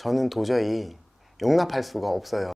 저는 도저히 용납할 수가 없어요.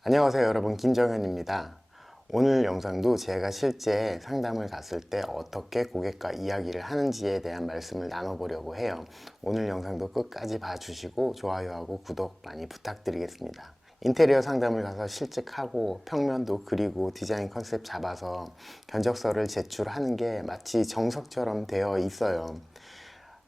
안녕하세요 여러분 김정현입니다. 오늘 영상도 제가 실제 상담을 갔을 때 어떻게 고객과 이야기를 하는지에 대한 말씀을 나눠보려고 해요. 오늘 영상도 끝까지 봐주시고 좋아요하고 구독 많이 부탁드리겠습니다. 인테리어 상담을 가서 실직하고 평면도 그리고 디자인 컨셉 잡아서 견적서를 제출하는 게 마치 정석처럼 되어 있어요.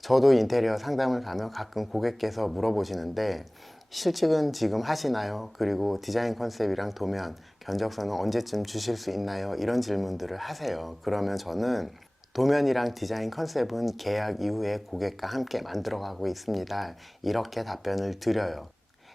저도 인테리어 상담을 가면 가끔 고객께서 물어보시는데 실직은 지금 하시나요? 그리고 디자인 컨셉이랑 도면, 견적서는 언제쯤 주실 수 있나요? 이런 질문들을 하세요. 그러면 저는 도면이랑 디자인 컨셉은 계약 이후에 고객과 함께 만들어가고 있습니다. 이렇게 답변을 드려요.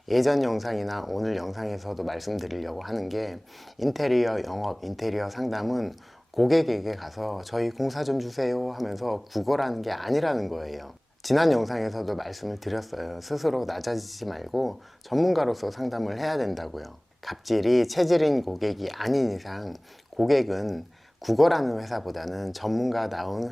예전 영상이나 오늘 영상에서도 말씀드리려고 하는 게 인테리어 영업, 인테리어 상담은 고객에게 가서 저희 공사 좀 주세요 하면서 구걸하는 게 아니라는 거예요. 지난 영상에서도 말씀을 드렸어요. 스스로 낮아지지 말고 전문가로서 상담을 해야 된다고요. 갑질이 체질인 고객이 아닌 이상 고객은 구걸하는 회사보다는 전문가다운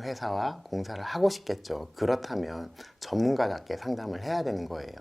회사와 공사를 하고 싶겠죠. 그렇다면 전문가답게 상담을 해야 되는 거예요.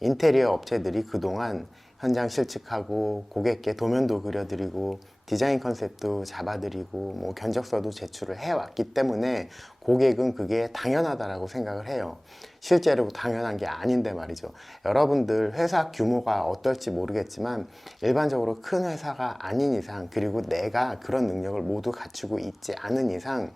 인테리어 업체들이 그동안 현장 실측하고 고객께 도면도 그려드리고 디자인 컨셉도 잡아드리고 뭐 견적서도 제출을 해왔기 때문에 고객은 그게 당연하다라고 생각을 해요. 실제로 당연한 게 아닌데 말이죠. 여러분들 회사 규모가 어떨지 모르겠지만 일반적으로 큰 회사가 아닌 이상 그리고 내가 그런 능력을 모두 갖추고 있지 않은 이상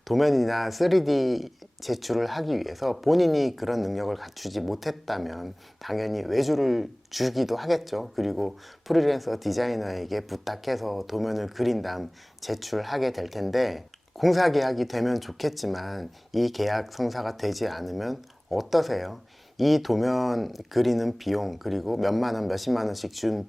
도면이나 3D 제출을 하기 위해서 본인이 그런 능력을 갖추지 못했다면 당연히 외주를 주기도 하겠죠. 그리고 프리랜서 디자이너에게 부탁해서 도면을 그린 다음 제출하게 될 텐데 공사 계약이 되면 좋겠지만 이 계약 성사가 되지 않으면 어떠세요? 이 도면 그리는 비용 그리고 몇만 원, 몇십만 원씩 준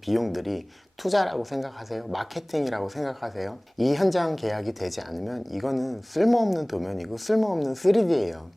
비용들이 투자라고 생각하세요? 마케팅이라고 생각하세요? 이 현장 계약이 되지 않으면 이거는 쓸모없는 도면이고 쓸모없는 3D예요.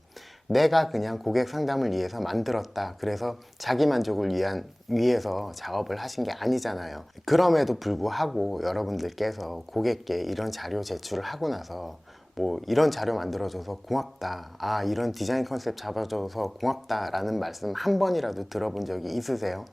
내가 그냥 고객 상담을 위해서 만들었다. 그래서 자기 만족을 위한 위해서 작업을 하신 게 아니잖아요. 그럼에도 불구하고 여러분들께서 고객께 이런 자료 제출을 하고 나서 뭐 이런 자료 만들어줘서 고맙다. 아 이런 디자인 컨셉 잡아줘서 고맙다 라는 말씀 한 번이라도 들어본 적이 있으세요?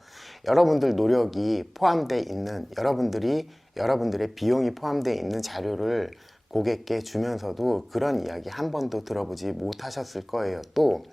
여러분들 노력이 포함되어 있는 여러분들이 여러분들의 비용이 포함되어 있는 자료를 고객께 주면서도 그런 이야기 한 번도 들어보지 못하셨을 거예요. 또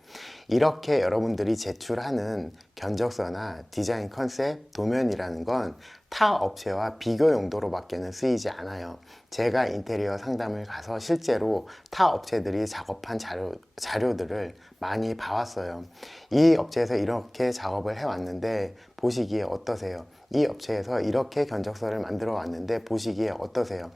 이렇게 여러분들이 제출하는 견적서나 디자인 컨셉, 도면이라는 건 타 업체와 비교 용도로 밖에는 쓰이지 않아요. 제가 인테리어 상담을 가서 실제로 타 업체들이 작업한 자료, 자료들을 많이 봐왔어요. 이 업체에서 이렇게 작업을 해왔는데 보시기에 어떠세요? 이 업체에서 이렇게 견적서를 만들어 왔는데 보시기에 어떠세요?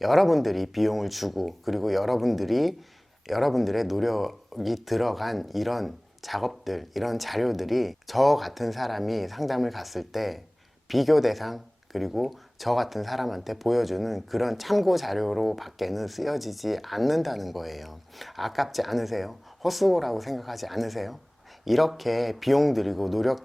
여러분들이 비용을 주고 그리고 여러분들이 여러분들의 노력이 들어간 이런 작업들, 이런 자료들이 저 같은 사람이 상담을 갔을 때 비교 대상 그리고 저 같은 사람한테 보여주는 그런 참고 자료로 밖에는 쓰여지지 않는다는 거예요. 아깝지 않으세요? 헛수고라고 생각하지 않으세요? 이렇게 비용 들이고 노력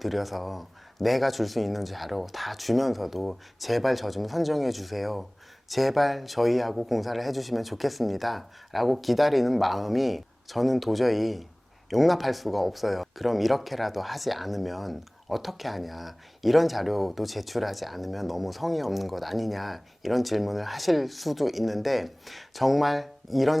들여서 내가 줄 수 있는 자료 다 주면서도 제발 저 좀 선정해 주세요. 제발 저희하고 공사를 해주시면 좋겠습니다. 라고 기다리는 마음이 저는 도저히 용납할 수가 없어요. 그럼 이렇게라도 하지 않으면 어떻게 하냐. 이런 자료도 제출하지 않으면 너무 성의 없는 것 아니냐. 이런 질문을 하실 수도 있는데 정말 이런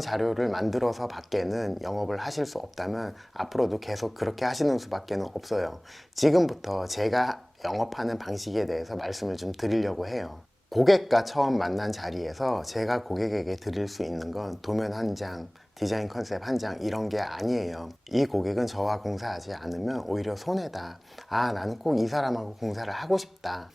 자료를 만들어서 밖에는 영업을 하실 수 없다면 앞으로도 계속 그렇게 하시는 수밖에 없어요. 지금부터 제가 영업하는 방식에 대해서 말씀을 좀 드리려고 해요. 고객과 처음 만난 자리에서 제가 고객에게 드릴 수 있는 건 도면 한 장, 디자인 컨셉 한 장 이런 게 아니에요. 이 고객은 저와 공사하지 않으면 오히려 손해다. 아, 나는 꼭 이 사람하고 공사를 하고 싶다.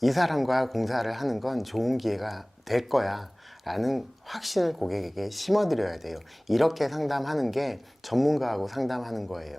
이 사람과 공사를 하는 건 좋은 기회가 될 거야. 라는 확신을 고객에게 심어드려야 돼요. 이렇게 상담하는 게 전문가하고 상담하는 거예요.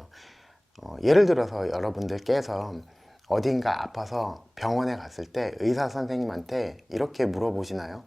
어, 예를 들어서 여러분들께서 어딘가 아파서 병원에 갔을 때 의사 선생님한테 이렇게 물어보시나요?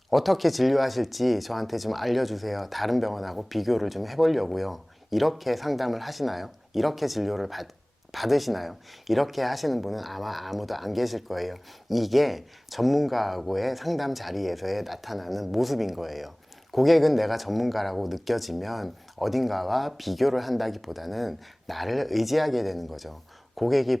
어떻게 진료하실지 저한테 좀 알려주세요. 다른 병원하고 비교를 좀 해보려고요. 이렇게 상담을 하시나요? 이렇게 진료를 받, 받으시나요? 이렇게 하시는 분은 아마 아무도 안 계실 거예요. 이게 전문가하고의 상담 자리에서의 나타나는 모습인 거예요. 고객은 내가 전문가라고 느껴지면 어딘가와 비교를 한다기보다는 나를 의지하게 되는 거죠. 고객이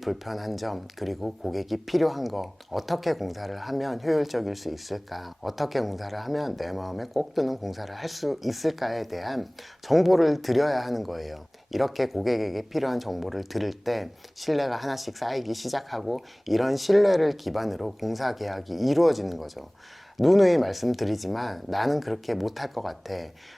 불편한 점, 그리고 고객이 필요한 거, 어떻게 공사를 하면 효율적일 수 있을까, 어떻게 공사를 하면 내 마음에 꼭 드는 공사를 할 수 있을까에 대한 정보를 드려야 하는 거예요. 이렇게 고객에게 필요한 정보를 들을 때 신뢰가 하나씩 쌓이기 시작하고 이런 신뢰를 기반으로 공사 계약이 이루어지는 거죠. 누누이 말씀드리지만 나는 그렇게 못할 것 같아.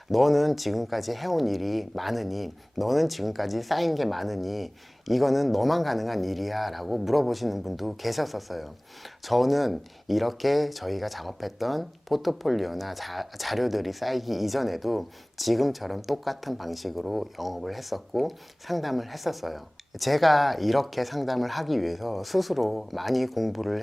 너는 지금까지 해온 일이 많으니, 너는 지금까지 쌓인 게 많으니, 이거는 너만 가능한 일이야 라고 물어보시는 분도 계셨었어요. 저는 이렇게 저희가 작업했던 포트폴리오나 자, 자료들이 쌓이기 이전에도 지금처럼 똑같은 방식으로 영업을 했었고 상담을 했었어요. 제가 이렇게 상담을 하기 위해서 스스로 많이 공부를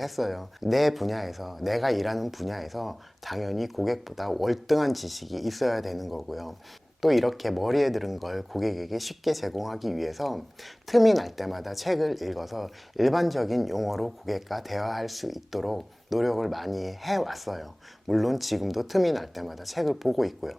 했어요. 내 분야에서, 내가 일하는 분야에서 당연히 고객보다 월등한 지식이 있어야 되는 거고요. 또 이렇게 머리에 들은 걸 고객에게 쉽게 제공하기 위해서 틈이 날 때마다 책을 읽어서 일반적인 용어로 고객과 대화할 수 있도록 노력을 많이 해왔어요. 물론 지금도 틈이 날 때마다 책을 보고 있고요.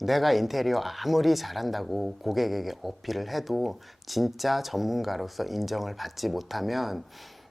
내가 인테리어 아무리 잘한다고 고객에게 어필을 해도 진짜 전문가로서 인정을 받지 못하면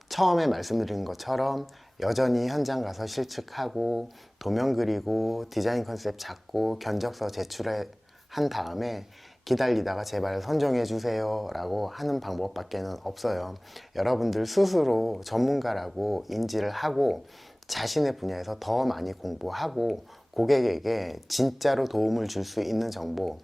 처음에 말씀드린 것처럼 여전히 현장 가서 실측하고 도면 그리고 디자인 컨셉 잡고 견적서 제출해 한 다음에 기다리다가 제발 선정해 주세요 라고 하는 방법밖에는 없어요. 여러분들 스스로 전문가라고 인지를 하고 자신의 분야에서 더 많이 공부하고 고객에게 진짜로 도움을 줄 수 있는 정보,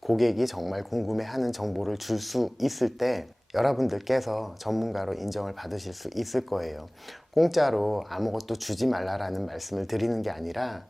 고객이 정말 궁금해하는 정보를 줄 수 있을 때 여러분들께서 전문가로 인정을 받으실 수 있을 거예요. 공짜로 아무것도 주지 말라라는 말씀을 드리는 게 아니라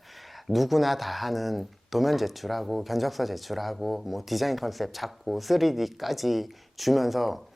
누구나 다 하는 도면 제출하고 견적서 제출하고 뭐 디자인 컨셉 찾고 3D까지 주면서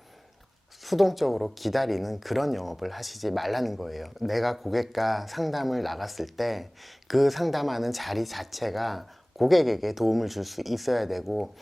수동적으로 기다리는 그런 영업을 하시지 말라는 거예요. 내가 고객과 상담을 나갔을 때 그 상담하는 자리 자체가 고객에게 도움을 줄 수 있어야 되고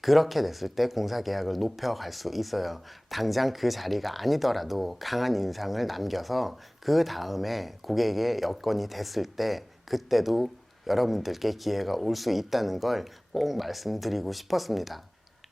그렇게 됐을 때 공사 계약을 높여갈 수 있어요. 당장 그 자리가 아니더라도 강한 인상을 남겨서 그 다음에 고객의 여건이 됐을 때 그때도 여러분들께 기회가 올 수 있다는 걸 꼭 말씀드리고 싶었습니다.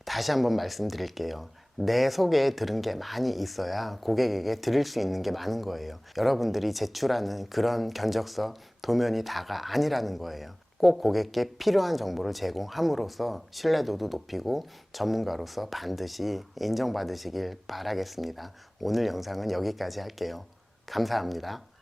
다시 한번 말씀드릴게요. 내 속에 들은 게 많이 있어야 고객에게 드릴 수 있는 게 많은 거예요. 여러분들이 제출하는 그런 견적서, 도면이 다가 아니라는 거예요. 꼭 고객께 필요한 정보를 제공함으로써 신뢰도도 높이고 전문가로서 반드시 인정받으시길 바라겠습니다. 오늘 영상은 여기까지 할게요. 감사합니다.